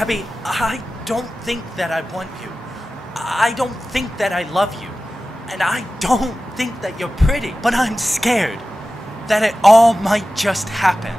Gabby, I don't think that I want you. I don't think that I love you. And I don't think that you're pretty. But I'm scared that it all might just happen.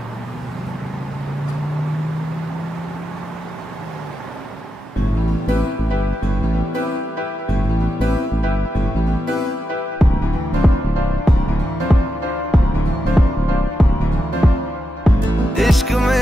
This could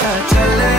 पता चले